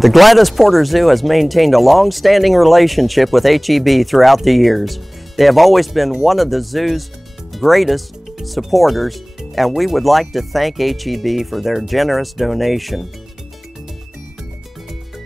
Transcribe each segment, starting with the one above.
The Gladys Porter Zoo has maintained a long-standing relationship with HEB throughout the years. They have always been one of the zoo's greatest supporters and we would like to thank HEB for their generous donation.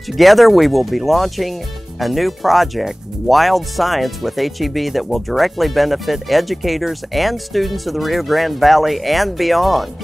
Together we will be launching a new project, Wild Science with HEB that will directly benefit educators and students of the Rio Grande Valley and beyond.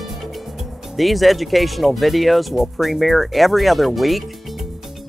These educational videos will premiere every other week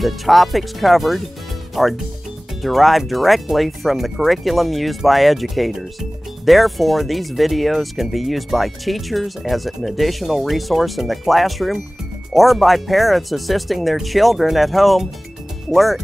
the topics covered are derived directly from the curriculum used by educators. Therefore, these videos can be used by teachers as an additional resource in the classroom or by parents assisting their children at home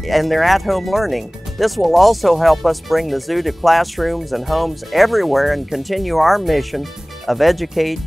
and their at-home learning. This will also help us bring the zoo to classrooms and homes everywhere and continue our mission of educating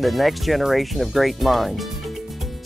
the next generation of great minds.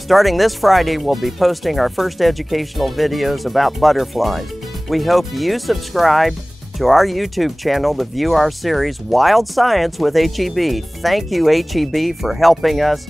Starting this Friday, we'll be posting our first educational videos about butterflies. We hope you subscribe to our YouTube channel to view our series, Wild Science with HEB. Thank you, HEB, for helping us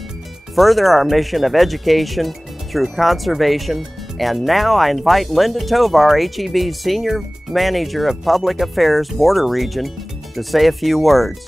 further our mission of education through conservation. And now I invite Linda Tovar, HEB's Senior Manager of Public Affairs Border Region, to say a few words.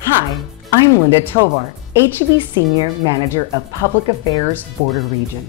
Hi, I'm Linda Tovar, HEB Senior Manager of Public Affairs Border Region.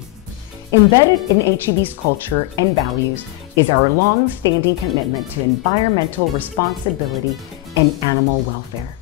Embedded in HEB's culture and values is our long-standing commitment to environmental responsibility and animal welfare.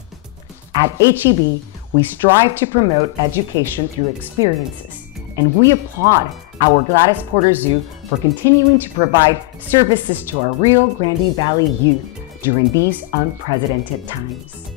At HEB, we strive to promote education through experiences, and we applaud our Gladys Porter Zoo for continuing to provide services to our Rio Grande Valley youth during these unprecedented times.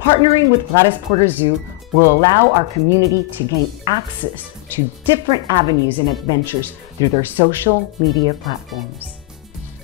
Partnering with Gladys Porter Zoo will allow our community to gain access to different avenues and adventures through their social media platforms.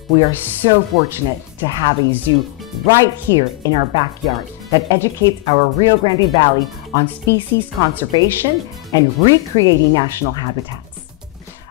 We are so fortunate to have a zoo right here in our backyard that educates our Rio Grande Valley on species conservation and recreating national habitats.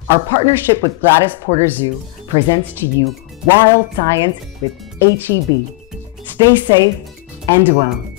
Our partnership with Gladys Porter Zoo presents to you Wild Science with HEB. Stay safe and well.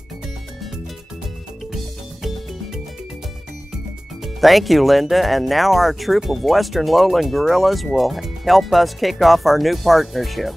Thank you, Linda. And now our troop of Western Lowland Gorillas will help us kick off our new partnership.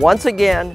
Once again,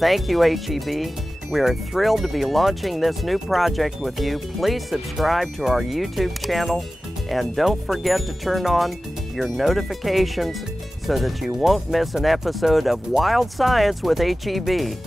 thank you HEB. We are thrilled to be launching this new project with you. Please subscribe to our YouTube channel and don't forget to turn on your notifications so that you won't miss an episode of Wild Science with HEB.